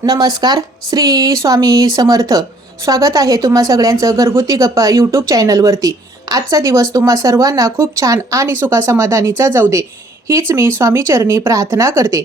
नमस्कार श्री स्वामी समर्थ. स्वागत आहे तुम्हा सगळ्यांचं घरगुती गप्पा यूट्यूब चॅनलवरती. आजचा दिवस तुम्हा सर्वांना खूप छान आणि सुखासमाधानीचा जाऊ दे हीच मी स्वामीचरणी प्रार्थना करते.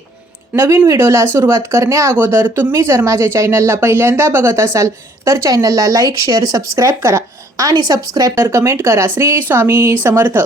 नवीन व्हिडिओला सुरुवात करण्या अगोदर तुम्ही जर माझ्या चॅनलला पहिल्यांदा बघत असाल तर चॅनलला लाईक शेअर सबस्क्राईब करा आणि सबस्क्राईब तर कमेंट करा श्री स्वामी समर्थ.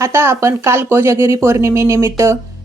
आता आपण काल कोजागिरी पौर्णिमेनिमित्त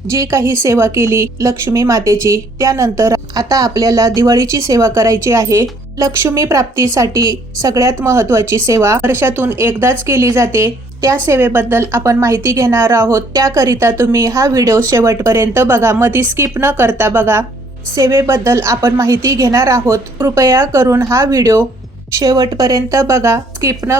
जी काही सेवा केली लक्ष्मी मातेची त्यानंतर आता आपल्याला दिवाळीची सेवा करायची आहे. लक्ष्मी प्राप्तीसाठी सगळ्यात महत्वाची सेवा वर्षातून एकदाच केली जाते. त्या सेवेबद्दल आपण माहिती घेणार आहोत. त्याकरिता तुम्ही हा व्हिडिओ शेवटपर्यंत बघा. मध्ये स्किप न करता बघा. सेवेबद्दल आपण माहिती घेणार आहोत. कृपया करून हा व्हिडिओ शेवटपर्यंत बघा. स्किप न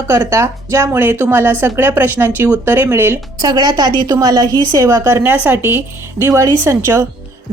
करता ज्यामुळे तुम्हाला सगळ्या प्रश्नांची उत्तरे मिळेल. सगळ्यात आधी तुम्हाला ही सेवा करण्यासाठी दिवाळी संच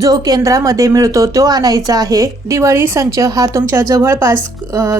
जो केंद्रामध्ये मिळतो तो आणायचा आहे. दिवाळी संच हा तुमच्या जवळपास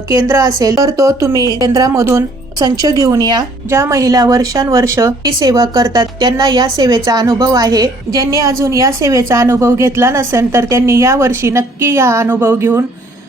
केंद्र असेल तर तो तुम्ही केंद्रामधून संच घेऊन या. ज्या महिला वर्षानुवर्ष ही सेवा करतात त्यांना या सेवेचा अनुभव आहे. ज्यांनी अजून या सेवेचा अनुभव घेतला नसेल तर त्यांनी या वर्षी नक्की हा अनुभव घेऊन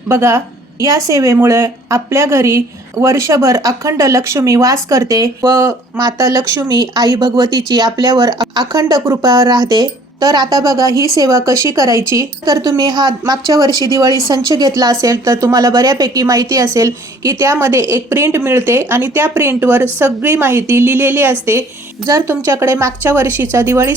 बघा. या सेवेमुळे आपल्या घरी वर्षभर अखंड लक्ष्मी वास करते व माता लक्ष्मी आई भगवतीची आपल्यावर अखंड कृपा राहते. तर आता बघा ही सेवा कशी करायची? तर तुम्ही हा मागच्या वर्षी दिवाळी संच घेतला असेल तर तुम्हाला बऱ्यापैकी माहिती असेल की त्यामध्ये एक प्रिंट मिळते आणि त्या प्रिंटवर सगळी माहिती लिहिलेली असते. जर तुमच्याकडे मागच्या वर्षीचा दिवाळी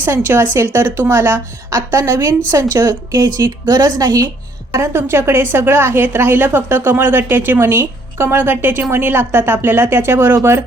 संच असेल तर तुम्हाला आत्ता नवीन संच घ्यायची गरज नाही. कारण तुमच्याकडे सगळं आहेत. राहिलं फक्त कमळगट्ट्याची मणी. कमळगट्ट्याची मणी लागतात आपल्याला. त्याच्याबरोबर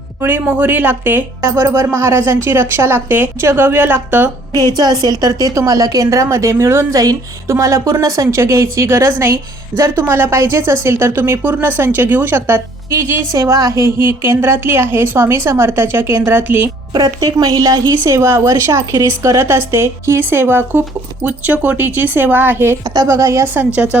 मुळी मोहरी लागते. त्याबरोबर महाराजांची रक्षा लागते. जगव्य लागतं घ्यायचं असेल तर ते तुम्हाला केंद्रामध्ये मिळून जाईल. तुम्हाला पूर्ण संच घ्यायची गरज नाही. जर तुम्हाला पाहिजेच असेल तर तुम्ही पूर्ण संच घेऊ शकतात. ही जी सेवा आहे ही केंद्रातली आहे. स्वामी समर्थाच्या केंद्रातली. प्रत्येक महिला ही सेवा वर्ष अखेरीस करत असते. ही सेवा खूप उच्च कोटीची सेवा आहे. आता बघा या संचाचा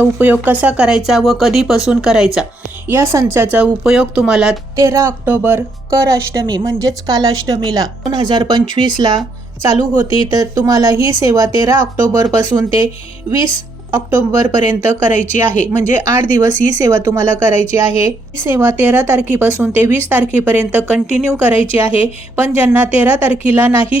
उपयोग कसा करायचा व कधीपासून करायचा? या संचाचा उपयोग तुम्हाला तेरा ऑक्टोबर कर अष्टमी म्हणजेच कालाष्टमीला दोन हजार पंचवीसला चालू होती. तर तुम्हाला ही सेवा तेरा ऑक्टोबरपासून ते वीस ऑक्टोबरपर्यंत करायची आहे. म्हणजे आठ दिवस ही सेवा तुम्हाला करायची आहे. ही सेवा तेरा तारखेपासून ते वीस तारखेपर्यंत कंटिन्यू करायची आहे. पण ज्यांना तेरा तारखेला नाही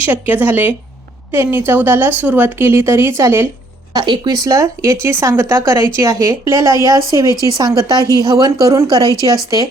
शक्य झाले त्यांनी चौदाला सुरुवात केली तरी चालेल. एकवीसला याची सांगता करायची आहे. आपल्याला या सेवेची सांगता ही हवन करून करायची असते.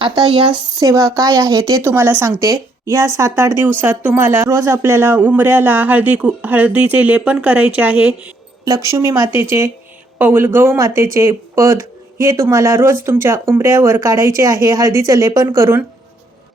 आता या सेवा काय आहे ते तुम्हाला सांगते. या सात आठ दिवसात तुम्हाला रोज आपल्याला उमऱ्याला हळदी हळदीचे लेपन करायचे आहे. लक्ष्मी मातेचे पौल गौ मातेचे पद हे तुम्हाला रोज तुमच्या उमऱ्यावर काढायचे आहे. हळदीचं लेपन करून.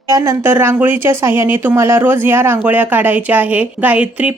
त्यानंतर रांगोळीच्या साह्याने तुम्हाला रोज या रांगोळ्या काढायच्या आहे. गायत्री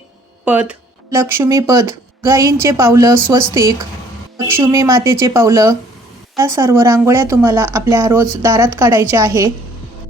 पद लक्ष्मी पद गायींचे पावलं स्वस्तिक लक्ष्मी मातेचे पावलं. या सर्व रांगोळ्या तुम्हाला आपल्या रोज दारात काढायच्या आहे.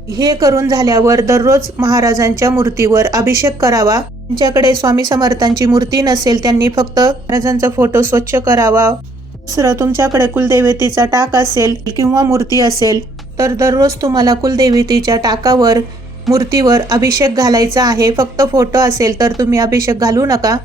हे करून झाल्यावर दररोज महाराजांच्या मूर्तीवर अभिषेक करावा. त्यांच्याकडे स्वामी समर्थांची मूर्ती नसेल त्यांनी फक्त महाराजांचा फोटो स्वच्छ करावा. दुसरं तुमच्याकडे कुलदेवतेचा टाक असेल किंवा मूर्ती असेल तर दररोज तुम्हाला कुलदेवतेच्या टाकावर मूर्तीवर अभिषेक घालायचा आहे. फक्त फोटो असेल तर तुम्ही अभिषेक घालू नका.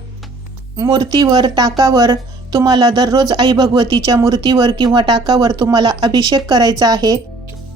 मूर्तीवर टाकावर तुम्हाला दररोज आई भगवतीच्या मूर्तीवर किंवा टाकावर तुम्हाला अभिषेक करायचा आहे.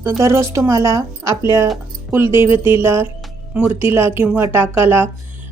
दररोज तुम्हाला आपल्या कुलदेवतेला मूर्तीला किंवा टाकाला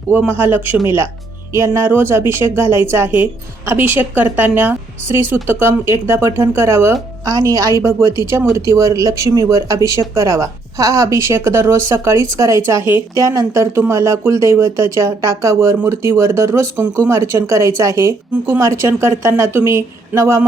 व महालक्ष्मीला. यांना रोज अभिषेक घालायचा आहे. अभिषेक करताना श्री सुतकम एकदा पठण करावं आणि आई भगवतीच्या मूर्तीवर लक्ष्मीवर अभिषेक करावा. हा अभिषेक दररोज सकाळीच करायचा आहे. त्यानंतर तुम्हाला कुलदैवताच्या टाकावर मूर्तीवर दररोज कुंकुमार्चन करायचं आहे. कुंकुमार्चन करताना तुम्ही नवा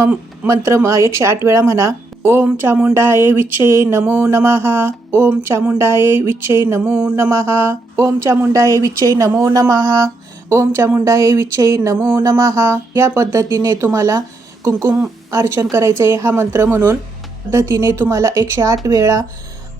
मंत्र एकशे आठ वेळा म्हणा. ओम चामुंडाय विच्छे नमो नमहा ओम चामुंडाय विच्छे नमो नमहा ओम चामुंडाय विच्छे नमो नमहा ओम चामुंडाय विच्छे नमो नमहा या पद्धतीने तुम्हाला कुंकुम अर्चन करायचं आहे हा मंत्र म्हणून. पद्धतीने तुम्हाला एकशे आठ वेळा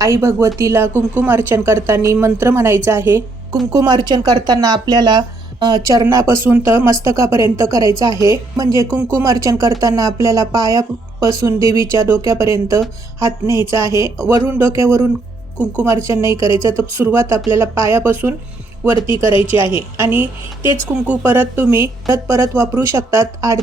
आई भगवतीला कुंकुम अर्चन करताना मंत्र म्हणायचा आहे. कुंकुम अर्चन करताना आपल्याला चरणापासून तर मस्तकापर्यंत करायचं आहे. म्हणजे कुंकुम अर्चन करताना आपल्याला पायापासून देवीच्या डोक्यापर्यंत हात न्यायचा आहे. वरून डोक्यावरून कुंकुमार्चन नाही करायचं तर सुरुवात आपल्याला पायापासून वरती करायची आहे. आणि तेच कुंकू परत तुम्ही परत परत वापरू शकतात. आठ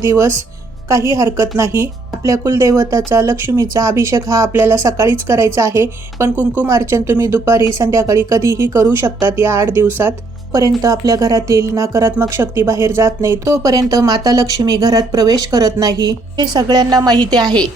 दिवस काही हरकत नाही. आपल्या कुलदेवताचा लक्ष्मीचा अभिषेक हा आपल्याला सकाळीच करायचा आहे. पण कुंकुमार्चन तुम्ही दुपारी संध्याकाळी कधीही करू शकतात या आठ दिवसात. पर्यंत आपल्या घरातील नकारात्मक शक्ती बाहेर जात नाही तोपर्यंत माता लक्ष्मी घरात प्रवेश करत नाही हे सगळ्यांना माहिती आहे.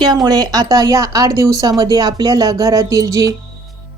त्यामुळे आता या आठ दिवसामध्ये आपल्याला घरातील जी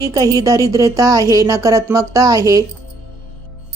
जी काही दारिद्र्यता आहे नकारात्मकता आहे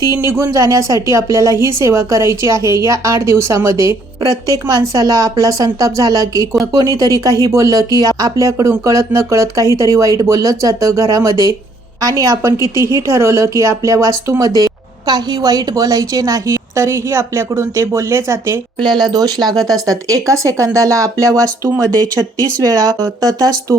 ती निघून जाण्यासाठी आपल्याला ही सेवा करायची आहे. या आठ दिवसामध्ये प्रत्येक माणसाला आपला संताप झाला की कोणीतरी काही बोललं की आपल्याकडून कळत न कळत काहीतरी वाईट बोललंच जातं. घरामध्ये आणि आपण कितीही ठरवलं की आपल्या वास्तूमध्ये काही वाईट बोलायचे नाही तरीही आपल्याकडून ते बोलले जाते. आपल्याला दोष लागत असतात. एका सेकंदाला आपल्या वास्तूमध्ये छत्तीस वेळा तथास्तू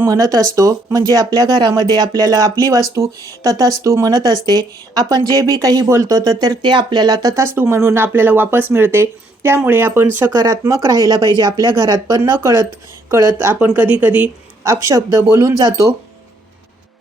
म्हणत असतो. म्हणजे आपल्या घरामध्ये आपल्याला आपली वास्तू तथास्तू म्हणत असते. आपण जे बी काही बोलतो तर तर ते आपल्याला तथास्तू म्हणून आपल्याला वापस मिळते. त्यामुळे आपण सकारात्मक राहायला पाहिजे. आपल्या घरात पण न कळत कळत आपण कधी कधी अपशब्द बोलून जातो.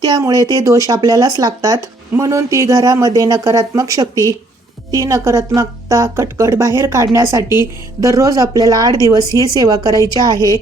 त्यामुळे ते दोष आपल्यालाच लागतात. म्हणून ती घरामध्ये नकारात्मक शक्ती ती नकारात्मकता कटकट बाहेर काढण्यासाठी दररोज आपल्याला आठ दिवस ही सेवा करायची आहे.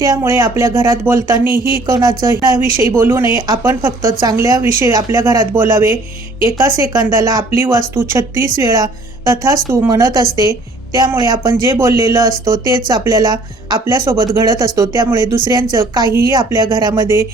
त्यामुळे आपल्या घरात बोलतानाही कोणाचं विषयी बोलू नये. आपण फक्त चांगल्या विषयी आपल्या घरात बोलावे. एका सेकंदाला आपली वास्तू छत्तीस वेळा तथास्तू म्हणत असते. त्यामुळे आपण जे बोललेलं असतो तेच आपल्याला आपल्यासोबत घडत असतो. त्यामुळे दुसऱ्यांचं काहीही आपल्या घरामध्ये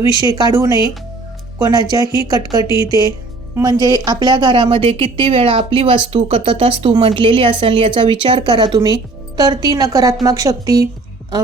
विषय काढू नये. कोणाच्याही कटकटी ते. म्हणजे आपल्या घरामध्ये किती वेळा आपली वस्तू कततास्तू म्हटलेली असेल याचा विचार करा तुम्ही तर ती नकारात्मक शक्ती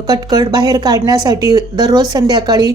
कटकट बाहेर काढण्यासाठी दररोज संध्याकाळी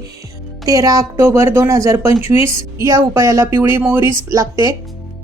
तेरा ऑक्टोबर दोन हजार पंचवीस या उपायाला पिवळी मोहरीच लागते.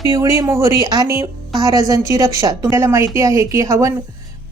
पिवळी मोहरी आणि महाराजांची रक्षा. तुम्हाला माहिती आहे की हवन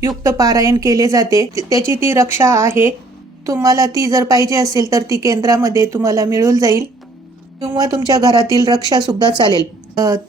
युक्त पारायण केले जाते. त्याची ती रक्षा आहे. तुम्हाला ती जर पाहिजे असेल तर ती केंद्रामध्ये तुम्हाला मिळून जाईल. किंवा तुमच्या घरातील रक्षा सुद्धा चालेल.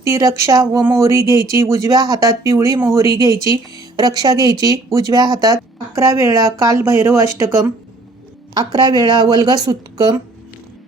ती रक्षा व मोहरी घ्यायची उजव्या हातात पिवळी मोहरी घ्यायची रक्षा घ्यायची उजव्या हातात अकरा वेळा कालभैरव अष्टकम अकरा वेळा वल्गसुत्कम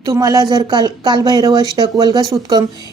तुम्हाला जर काल कालभैरव अष्टक वल्गा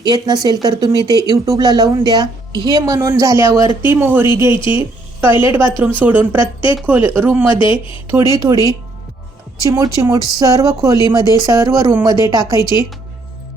येत नसेल तर तुम्ही ते यूट्यूबला लावून द्या. हे म्हणून झाल्यावर ती मोहरी घ्यायची टॉयलेट बाथरूम सोडून प्रत्येक खोल रूममध्ये थोडी थोडी चिमूट चिमूट सर्व खोलीमध्ये सर्व रूममध्ये टाकायची.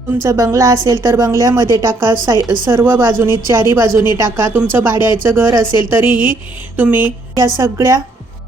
तुमचा बंगला असेल तर बंगल्यामध्ये टाका साई सर्व बाजूनी चारी बाजूनी टाका. तुमचं भाड्याचं घर असेल तरीही तुम्ही या सगळ्या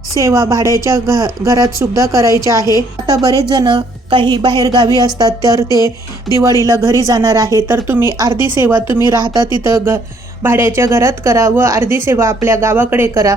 सेवा भाड्याच्या घ घरात सुद्धा करायच्या आहे. आता बरेच जण काही बाहेरगावी असतात तर ते दिवाळीला घरी जाणार आहे. तर तुम्ही अर्धी सेवा तुम्ही राहता तिथं घ भाड्याच्या घरात करा व अर्धी सेवा आपल्या गावाकडे करा.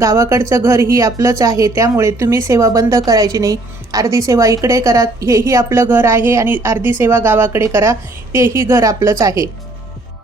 गावाकडचं घर ही आपलंच आहे त्यामुळे तुम्ही सेवा बंद करायची नाही. अर्धी सेवा इकडे करा हेही आपलं घर आहे आणि अर्धी सेवा गावाकडे करा तेही घर आपलंच आहे.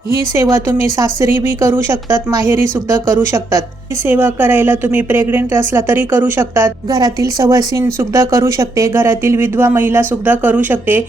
ही सेवा तुम्ही सासरी बी करू शकतात माहेरी सुद्धा करू शकतात. ही सेवा करायला तुम्ही प्रेग्नेंट असला तरी करू शकतात. घरातील सवासीन सुद्धा करू शकते. घरातील विधवा महिला सुद्धा करू शकते.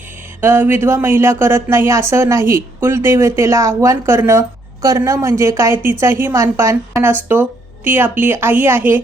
विधवा महिला करत नाही असं नाही. कुलदेवतेला आव्हान करणं करणं म्हणजे काय तिचाही मानपान असतो. ती आपली आई आहे.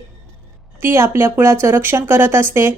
ती आपल्या कुळाचं रक्षण करत असते.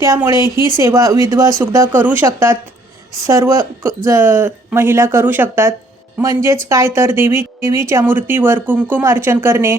त्यामुळे ही सेवा विधवा सुद्धा करू शकतात. सर्व क- ज महिला करू शकतात. म्हणजेच काय तर देवी देवीच्या मूर्तीवर कुंकुमार्चन करणे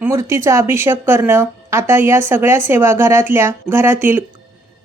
मूर्तीचा अभिषेक करणं. आता या सगळ्या सेवा घरातल्या घरातील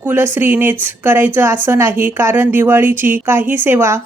कुलश्रीनेच करायचं असं नाही कारण दिवाळीची काही सेवा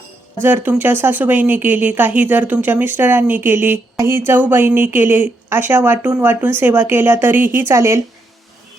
जर तुमच्या सासूबाईंनी केली काही जर तुमच्या मिस्टरांनी केली काही जाऊबाईंनी केली अशा वाटून वाटून सेवा केल्या तरीही चालेल.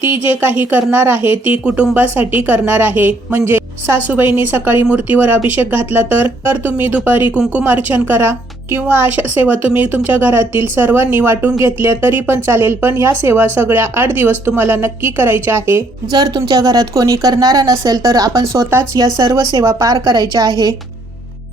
ती जे काही करणार आहे ती कुटुंबासाठी करणार आहे. म्हणजे सासूबाईंनी सकाळी मूर्तीवर अभिषेक घातला तर तर तुम्ही दुपारी कुंकुमार्चन करा किंवा अशा सेवा तुम्ही तुमच्या घरातील सर्वांनी वाटून घेतल्या तरी पण चालेल पण ह्या सेवा सगळ्या आठ दिवस तुम्हाला नक्की करायच्या आहे. जर तुमच्या घरात कोणी करणारा नसेल तर आपण स्वतःच या सर्व सेवा पार करायच्या आहे.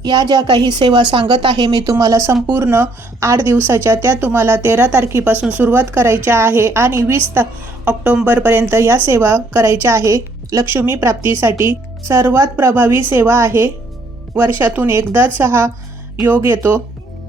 या ज्या काही सेवा सांगत आहे मी तुम्हाला संपूर्ण आठ दिवसाच्या त्या तुम्हाला तेरा तारखेपासून सुरुवात करायच्या आहे आणि वीस ता ऑक्टोंबरपर्यंत या सेवा करायच्या आहे. लक्ष्मी प्राप्तीसाठी सर्वात प्रभावी सेवा आहे. वर्षातून एकदाच हा योग येतो.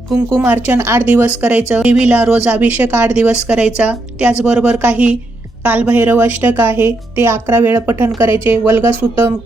कुंकुमार्चन आठ दिवस करायचं. देवीला रोज अभिषेक आठ दिवस करायचा. त्याचबरोबर काही कालभैरव अष्टक आहे. ते अकरा वेळा पठण करायचे. वल्गा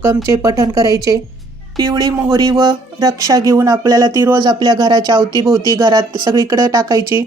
कमचे पठण करायचे. पिवळी मोहरी व रक्षा घेऊन आपल्याला ती रोज आपल्या घराच्या अवतीभोवती घरात सगळीकडे टाकायची.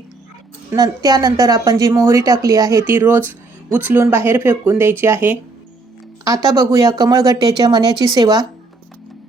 न त्यानंतर आपण जी मोहरी टाकली आहे ती रोज उचलून बाहेर फेकून द्यायची आहे. आता बघूया कमळगट्ट्याच्या मण्याची सेवा.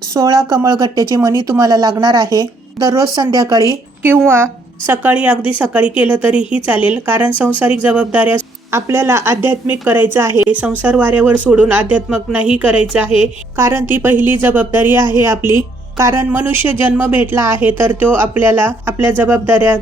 सोळा कमळगट्ट्याची मणी तुम्हाला लागणार आहे. दररोज संध्याकाळी किंवा सकाळी अगदी सकाळी केलं तरीही चालेल कारण संसारिक जबाबदाऱ्या आपल्याला आध्यात्मिक करायचं आहे. संसार वाऱ्यावर सोडून आध्यात्मक नाही करायचं आहे कारण ती पहिली जबाबदारी आहे आपली. कारण मनुष्य जन्म भेटला आहे तर तो आपल्याला आपल्या जबाबदाऱ्या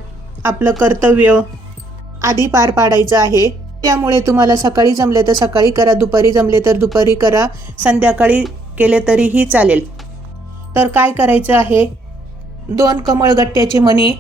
आपलं कर्तव्य आधी पार पाडायचं आहे. त्यामुळे तुम्हाला सकाळी जमले तर सकाळी करा दुपारी जमले तर दुपारी करा संध्याकाळी केले तरीही चालेल. तर काय करायचं आहे? दोन कमळगट्ट्याची मणी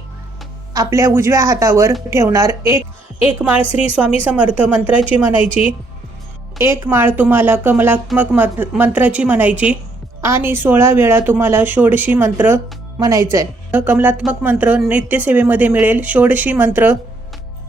आपल्या उजव्या हातावर ठेवणार. एक एक माळ श्री स्वामी समर्थ मंत्राची म्हणायची. एक माळ तुम्हाला कमलात्मक मत- मंत्राची म्हणायची. आणि सोळा वेळा तुम्हाला षोडशी मंत्र म्हणायचं आहे कमलात्मक मंत्र नित्यसेवेमध्ये मिळेल. षोडशी मंत्र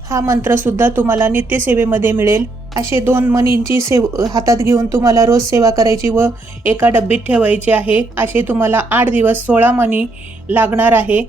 हा मंत्र सुद्धा तुम्हाला नित्यसेवेमध्ये मिळेल. असे दोन मनींची सेव हातात घेऊन तुम्हाला रोज सेवा करायची व एका डब्बीत ठेवायची आहे. असे तुम्हाला आठ दिवस सोळा मनी लागणार आहे.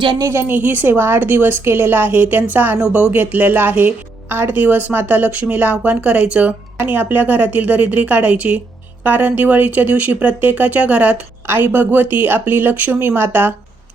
ज्यांनी ज्यांनी ही सेवा आठ दिवस केलेला आहे त्यांचा अनुभव घेतलेला आहे. आठ दिवस माता लक्ष्मीला आव्हान करायचं आणि आपल्या घरातील दरिद्री काढायची. कारण दिवाळीच्या दिवशी प्रत्येकाच्या घरात आई भगवती आपली लक्ष्मी माता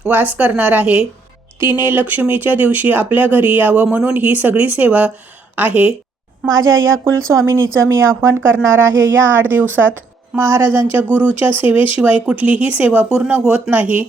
वास करणार आहे. तिने लक्ष्मीच्या दिवशी आपल्या घरी यावं म्हणून ही सगळी सेवा आहे. माझ्या या कुलस्वामिनीचं मी आव्हान करणार आहे या आठ दिवसात. महाराजांच्या गुरुच्या सेवेशिवाय कुठलीही सेवा पूर्ण होत नाही.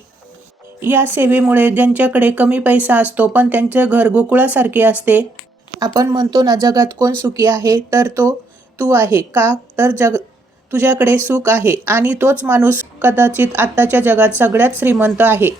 या सेवेमुळे ज्यांच्याकडे कमी पैसा असतो पण त्यांचं घर गोकुळासारखे असते. आपण म्हणतो ना जगात कोण सुखी आहे तर तो तू आहे का? तर जग तुझ्याकडे सुख आहे आणि तोच माणूस कदाचित आत्ताच्या जगात सगळ्यात श्रीमंत आहे.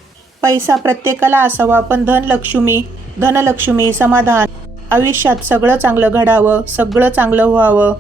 पैसा प्रत्येकाला असावा पण धनलक्ष्मी धनलक्ष्मी समाधान. आयुष्यात सगळं चांगलं घडावं सगळं चांगलं व्हावं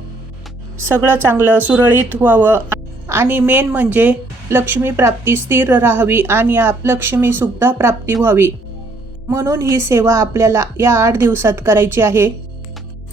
सगळं चांगलं सुरळीत व्हावं. आणि मेन म्हणजे लक्ष्मी प्राप्ती स्थिर राहावी आणि आप लक्ष्मी सुद्धा प्राप्ती व्हावी. म्हणून ही सेवा आपल्याला या आठ दिवसात करायची आहे.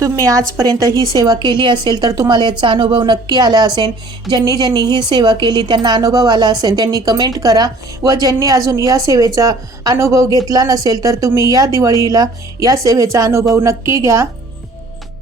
तुम्ही आजपर्यंत ही सेवा केली असेल तर तुम्हाला याचा अनुभव नक्की आला असेल. ज्यांनी ज्यांनी ही सेवा केली त्यांना अनुभव आला असेल त्यांनी कमेंट करा. व ज्यांनी अजून या सेवेचा अनुभव घेतला नसेल तर तुम्ही या दिवाळीला या सेवेचा अनुभव नक्की घ्या.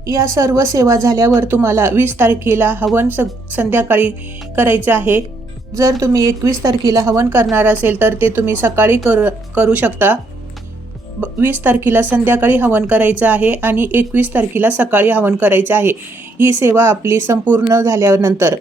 या सर्व सेवा झाल्यावर तुम्हाला वीस तारखेला हवन स संध्याकाळी करायचं आहे. जर तुम्ही एकवीस तारखेला हवन करणार असेल तर ते तुम्ही सकाळी कर करू शकता. वीस तारखेला संध्याकाळी हवन करायचं आहे आणि एकवीस तारखेला सकाळी हवन करायचं आहे. ही सेवा आपली संपूर्ण झाल्यानंतर.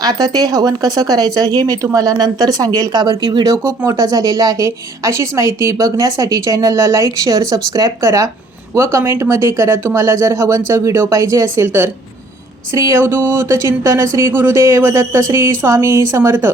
आता ते हवन कसं करायचं हे मी तुम्हाला नंतर सांगेल का बरं की व्हिडिओ खूप मोठा झालेला आहे. अशीच माहिती बघण्यासाठी चॅनलला लाईक शेअर सबस्क्राईब करा व कमेंटमध्ये करा तुम्हाला जर हवनचा व्हिडिओ पाहिजे असेल तर. श्री अवधूत चिंतन श्री गुरुदेव दत्त श्री स्वामी समर्थ.